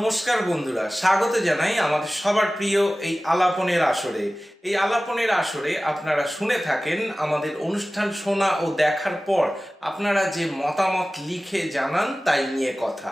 নমস্কার বন্ধুরা, স্বাগত জানাই আমাদের সবার প্রিয় এই আলাপনের আসরে। এই আলাপনের আসরে আপনারা শুনে থাকেন আমাদের অনুষ্ঠান শোনা ও দেখার পর আপনারা যে মতামত লিখে জানান তাই নিয়ে কথা।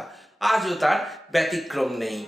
আজও তার ব্যতিক্রম নেই।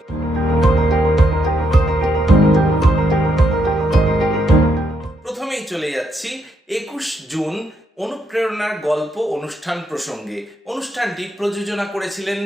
প্রথমেই চলে যাচ্ছি একুশ জুন অনুপ্রেরণার গল্প অনুষ্ঠান প্রসঙ্গে। অনুষ্ঠানটি প্রযোজনা করেছিলেন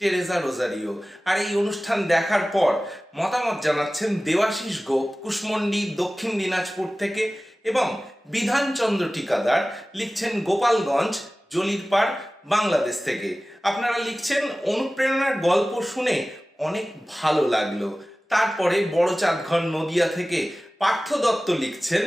টেরেজা রোজারিও আর এই অনুষ্ঠান দেখার পর মতামত জানাচ্ছেন দেবাশিস গোপ, কুশমন্ডি, দক্ষিণ দিনাজপুর থেকে এবং বিধানচন্দ্র টিকাদার লিখছেন গোপালগঞ্জ জলিরপাড় বাংলাদেশ থেকে। আপনারা লিখছেন, অনুপ্রেরণার গল্প শুনে অনেক ভালো লাগল। তারপরে বড় চাঁদঘর নদিয়া থেকে পার্থ দত্ত লিখছেন,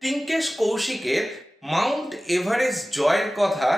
টিঙ্কেশ কৌশিকের মাউন্ট এভারেস্ট জয়ের কথা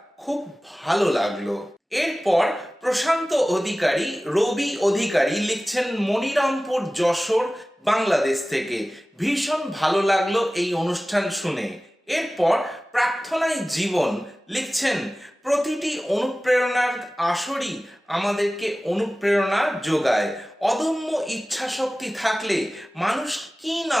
খুব ভালো লাগল। এরপর প্রশান্ত অধিকারী, রবি অধিকারী লিখছেন মনিরামপুর যশোর, বাংলাদেশ থেকে। ভীষণ ভালো লাগল এই অনুষ্ঠান শুনে। এরপর প্রার্থনায় জীবন লিখছেন, প্রতিটি অনুপ্রেরণার আসরই আমাদেরকে অনুপ্রেরণা যোগায়। অদম্য ইচ্ছাশক্তি থাকলে মানুষ কি না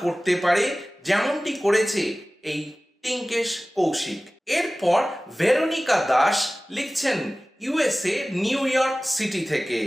করতে পারে? যেমনটি করেছে এই টিঙ্কেশ কৌশিক। এরপর ভেরোনিকা দাস লিখছেন ইউএসএ নিউ ইয়র্ক সিটি থেকে।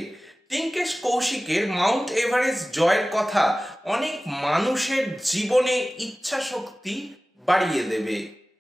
টিঙ্কেশ কৌশিকের মাউন্ট এভারেস্ট জয়ের কথা অনেক মানুষের জীবনে ইচ্ছা শক্তি বাড়িয়ে দেবে।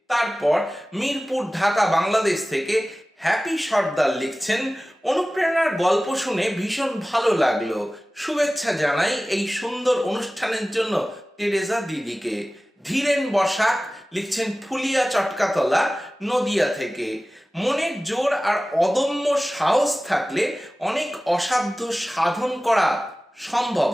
তারপর মিরপুর, ঢাকা, বাংলাদেশ থেকে হ্যাপি সর্দার লিখছেন, অনুপ্রেরণার গল্প শুনে ভীষণ ভালো লাগল। শুভেচ্ছা জানাই এই সুন্দর অনুষ্ঠানের জন্য টেরেজা দিদিকে। ধীরেন বসাক লিখছেন, ফুলিয়া চটকাতলা নদিয়া থেকে। মনের জোর আর অদম্য সাহস থাকলে অনেক অসাধ্য সাধন করা সম্ভব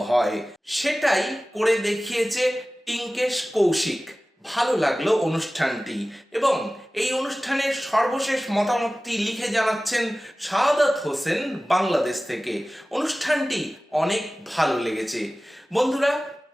হয়। সেটাই করে দেখিয়েছে টিঙ্কেশ কৌশিক। ভালো লাগল অনুষ্ঠানটি এবং এই অনুষ্ঠানের সর্বশেষ মতামতটি লিখে জানাচ্ছেন শাহাদাত হোসেন বাংলাদেশ থেকে। অনুষ্ঠানটি অনেক ভালো লেগেছে। বন্ধুরা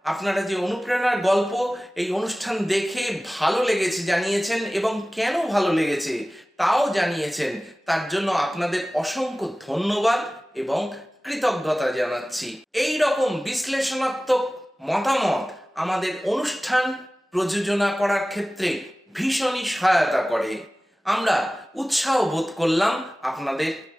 আপনারা যে অনুপ্রেরণার গল্প, এই অনুষ্ঠান দেখে ভালো লেগেছে জানিয়েছেন এবং কেন ভালো লেগেছে তাও জানিয়েছেন, তার জন্য আপনাদের অসংখ্য ধন্যবাদ এবং কৃতজ্ঞতা জানাচ্ছি। এই রকম বিশ্লেষণাত্মক মতামত আমাদের অনুষ্ঠান প্রযোজনা করার ক্ষেত্রে ভীষণই সহায়তা করে। আমরা উৎসাহ বোধ করলাম আপনাদের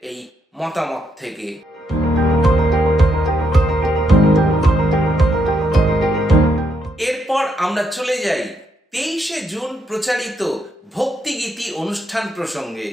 এই মতামত থেকে। আমরা চলে যাই তেইশে জুন প্রচারিত ভক্তিগীতি অনুষ্ঠান প্রসঙ্গে।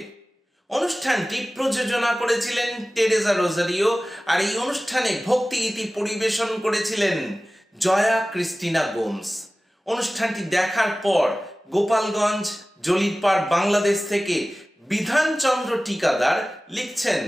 অনুষ্ঠানটি প্রযোজনা করেছিলেন টেরেজা রোজারিও আর এই অনুষ্ঠানে ভক্তিগীতি পরিবেশন করেছিলেন জয়া ক্রিস্টিনা গোমস। অনুষ্ঠানটি দেখার পর গোপালগঞ্জ জলিরপাড় বাংলাদেশ থেকে বিধানচন্দ্র টিকাদার লিখছেন,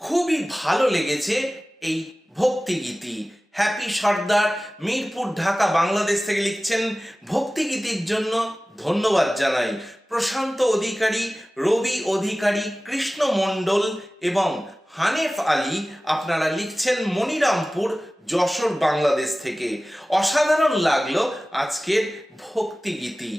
খুবই ভালো লেগেছে এই ভক্তিগীতি হ্যাপি সর্দার মিরপুর, ঢাকা, বাংলাদেশ থেকে লিখছেন ভক্তিগীতির জন্য ধন্যবাদ জানাই। প্রশান্ত অধিকারী, রবি অধিকারী, কৃষ্ণ মণ্ডল এবং হানেফ আলী আপনারা লিখছেন, মনিরামপুর, যশোর, বাংলাদেশ থেকে। অসাধারণ লাগল আজকের ভক্তিগীতি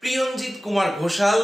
প্রিয়ঞ্জিত কুমার ঘোষাল,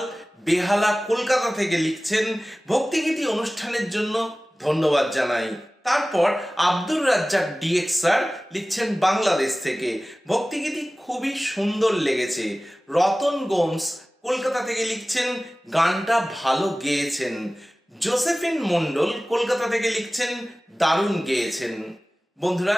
বেহালা, কলকাতা থেকে লিখছেন ভক্তিগীতি অনুষ্ঠানের জন্য ধন্যবাদ জানাই। তারপর আব্দুর রাজ্জাক ডিএক্স স্যার লিখছেন বাংলাদেশ থেকে। ভক্তিগীতি খুবই সুন্দর লেগেছে। রতন গোমস কলকাতা থেকে লিখছেন, গানটা ভালো গেয়েছেন। জোসেফিন মণ্ডল কলকাতা থেকে লিখছেন, দারুণ গেয়েছেন। বন্ধুরা,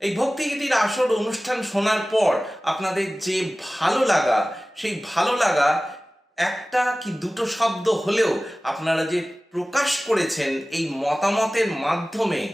এই ভক্তিগীতির আসর অনুষ্ঠান শোনার পর আপনাদের যে ভালো লাগা, সেই ভালো লাগা একটা কি দুটো শব্দ হলেও আপনারা যে প্রকাশ করেছেন এই মতামতের মাধ্যমে,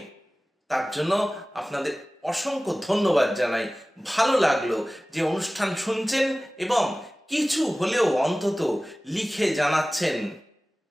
তার জন্য আপনাদের অসংখ্য ধন্যবাদ জানাই। ভালো লাগল যে অনুষ্ঠান শুনছেন এবং কিছু হলেও অন্তত লিখে জানাচ্ছেন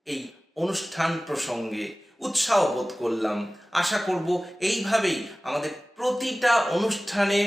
এই অনুষ্ঠান প্রসঙ্গে। উৎসাহ বোধ করলাম। আশা করব এইভাবেই আমাদের প্রতিটা অনুষ্ঠানে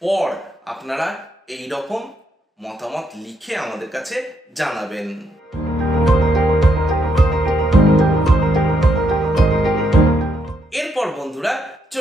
পর আপনারা এই রকম মতামত লিখে আমাদের কাছে জানাবেন।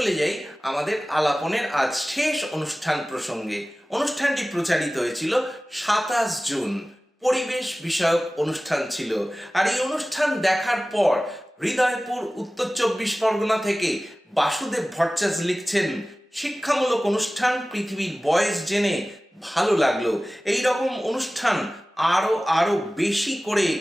চলে যাই আমাদের আলাপনের আজ শেষ অনুষ্ঠান প্রসঙ্গে। অনুষ্ঠানটি প্রচারিত হয়েছিল সাতাশ জুন। পরিবেশ বিষয়ক অনুষ্ঠান ছিল। আর এই অনুষ্ঠান দেখার পর হৃদয়পুর উত্তর চব্বিশ পরগনা থেকে বাসুদেব ভট্টাচার্য লিখছেন, শিক্ষামূলক অনুষ্ঠান পৃথিবীর বয়স জেনে ভালো লাগল। এই রকম অনুষ্ঠান আরও আরও বেশি করে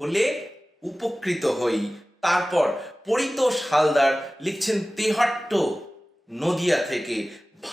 হলে উপকৃত হই। তারপর পরিতোষ হালদার লিখছেন তেহট্ট নদিয়া থেকে।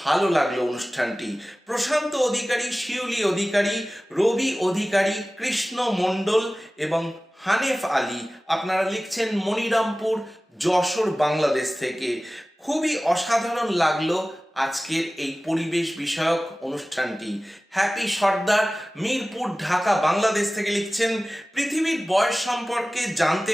ভালো লাগল অনুষ্ঠানটি। প্রশান্ত অধিকারী, শিউলি অধিকারী, রবি অধিকারী, কৃষ্ণ মণ্ডল এবং হানেফ আলী। আপনারা লিখছেন মনিরামপুর, যশোর, বাংলাদেশ থেকে। খুবই অসাধারণ লাগল আজকের এই পরিবেশ বিষয়ক অনুষ্ঠানটি। হ্যাপি সর্দার, মিরপুর, ঢাকা, বাংলাদেশ থেকে লিখছেন, পৃথিবীর বয়স সম্পর্কে জানতে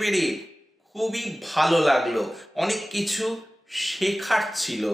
পেরে খুবই ভালো লাগল। অনেক কিছু শেখার ছিল।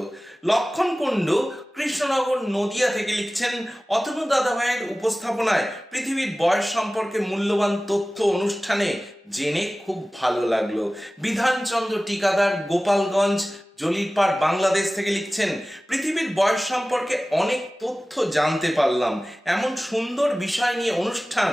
লক্ষণ কুণ্ডু কৃষ্ণনগর নদিয়া থেকে লিখছেন, অতনু দাদাভাইয়ের উপস্থাপনায় পৃথিবীর বয়স সম্পর্কে মূল্যবান তথ্য অনুষ্ঠানে জেনে খুব ভালো লাগল। বিধানচন্দ্র টিকাদার গোপালগঞ্জ জলিরপাড় বাংলাদেশ থেকে লিখছেন, পৃথিবীর বয়স সম্পর্কে অনেক তথ্য জানতে পারলাম। এমন সুন্দর বিষয় নিয়ে অনুষ্ঠান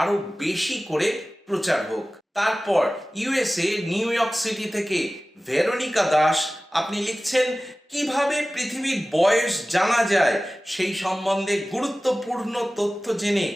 আরও বেশি করে প্রচার হোক। তারপর ইউএসএ, নিউ ইয়র্ক সিটি থেকে ভেরোনিকা দাস, আপনি লিখছেন, কীভাবে পৃথিবীর বয়স জানা যায়? সেই সম্বন্ধে গুরুত্বপূর্ণ তথ্য জেনে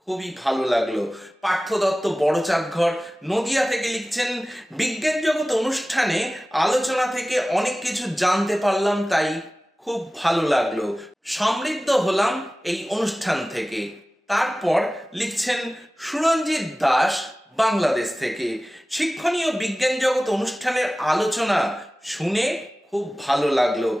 খুবই ভালো লাগল। পার্থ দত্ত বড় চাঁদঘর নদিয়া থেকে লিখছেন, বিজ্ঞান জগৎ অনুষ্ঠানে আলোচনা থেকে অনেক কিছু জানতে পারলাম, তাই খুব ভালো লাগল। সমৃদ্ধ হলাম এই অনুষ্ঠান থেকে। তারপর লিখছেন, সুরঞ্জিত দাস বাংলাদেশ থেকে। শিক্ষণীয় বিজ্ঞান জগৎ অনুষ্ঠানের আলোচনা শুনে খুব ভালো লাগল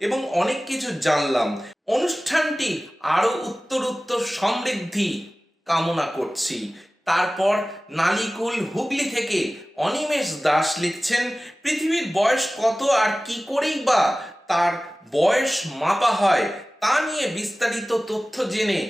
এবং অনেক কিছু জানলাম। অনুষ্ঠানটি আরও উত্তর উত্তর সমৃদ্ধি কামনা করছি। তারপর নালিকুল হুগলি থেকে অনিমেষ দাস লিখছেন, পৃথিবীর বয়স কত আর কি করেই বা তার বয়স মাপা হয় তা নিয়ে বিস্তারিত তথ্য জেনে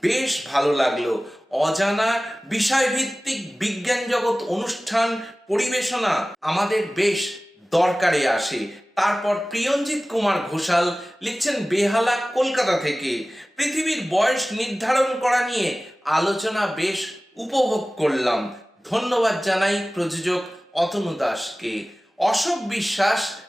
বেশ ভালো লাগল। অজানা বিষয়ভিত্তিক বিজ্ঞান জগৎ অনুষ্ঠান পরিবেশনা আমাদের বেশ দরকারে আসে। তারপর প্রিয়ঞ্জিত কুমার ঘোষাল লিখছেন বেহালা কলকাতা থেকে। পৃথিবীর বয়স নির্ধারণ করা নিয়ে আলোচনা বেশ উপভোগ করলাম। ধন্যবাদ জানাই প্রযোজক অতনু দাসকে। অশোক বিশ্বাস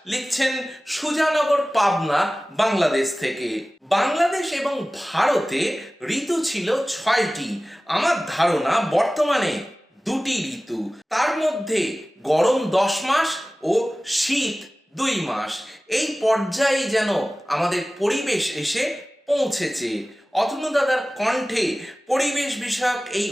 লিখছেন সুজানগর পাবনা, বাংলাদেশ থেকে। বাংলাদেশ এবং ভারতে ঋতু ছিল ছয়টি। আমার ধারণা বর্তমানে দুটি ঋতু। তার মধ্যে গরম দশ মাস ও শীত দুই মাস। এই পর্যায়ে যেন আমাদের পরিবেশ এসে পৌঁছেছে। অতনু দাদার কণ্ঠে পরিবেশ বিষয়ক এই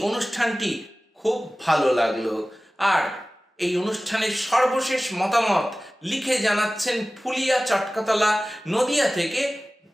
অনুষ্ঠানটি খুব ভালো লাগল। আর এই অনুষ্ঠানের সর্বশেষ মতামত লিখে জানাচ্ছেন ফুলিয়া চটকাতলা, নদিয়া থেকে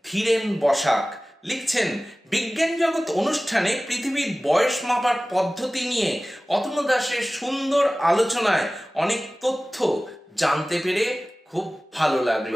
ধীরেন বসাক। লিখছেন, বিজ্ঞান জগৎ অনুষ্ঠানে পৃথিবীর বয়স মাপার পদ্ধতি নিয়ে অতনু দাসের সুন্দর আলোচনায় অনেক তথ্য জানতে পেরে খুব ভালো লাগল।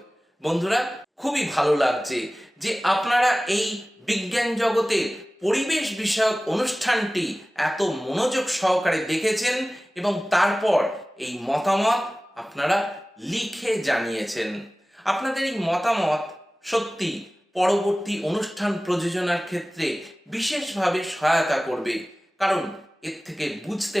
বন্ধুরা, খুবই ভালো লাগছে যে আপনারা এই বিজ্ঞান জগতে পরিবেশ বিষয়ক অনুষ্ঠানটি এত মনোযোগ সহকারে দেখেছেন এবং তারপর এই মতামত আপনারা লিখে জানিয়েছেন। আপনাদের এই মতামত সত্যি পরবর্তী অনুষ্ঠান প্রযোজনার ক্ষেত্রে বিশেষভাবে সহায়তা করবে। কারণ এর থেকে বুঝতে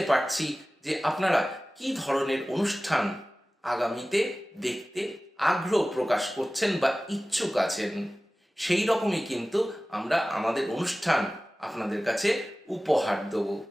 পারছি যে আপনারা কি ধরনের অনুষ্ঠান আগামীতে দেখতে আগ্রহ প্রকাশ করছেন বা ইচ্ছুক আছেন। সেই রকমই কিন্তু আমরা আমাদের অনুষ্ঠান আপনাদের কাছে উপহার দেব।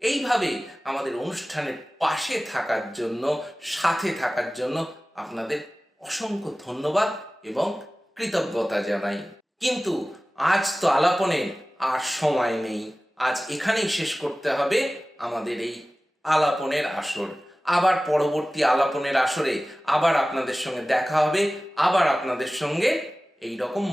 এইভাবে আমাদের অনুষ্ঠানের পাশে থাকার জন্য, সাথে থাকার জন্য আপনাদের অসংখ্য ধন্যবাদ এবং কৃতজ্ঞতা জানাই। কিন্তু আজ তো আলাপনের আর সময় নেই। আজ এখানেই শেষ করতে হবে আমাদের এই আলাপনের আসর। আবার পরবর্তী আলাপনের আসরে আবার আপনাদের সঙ্গে দেখা হবে, আবার আপনাদের সঙ্গে এই রকম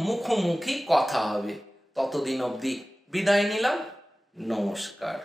মুখোমুখি কথা হবে। ততদিন অবধি বিদায় নিলাম। নমস্কার।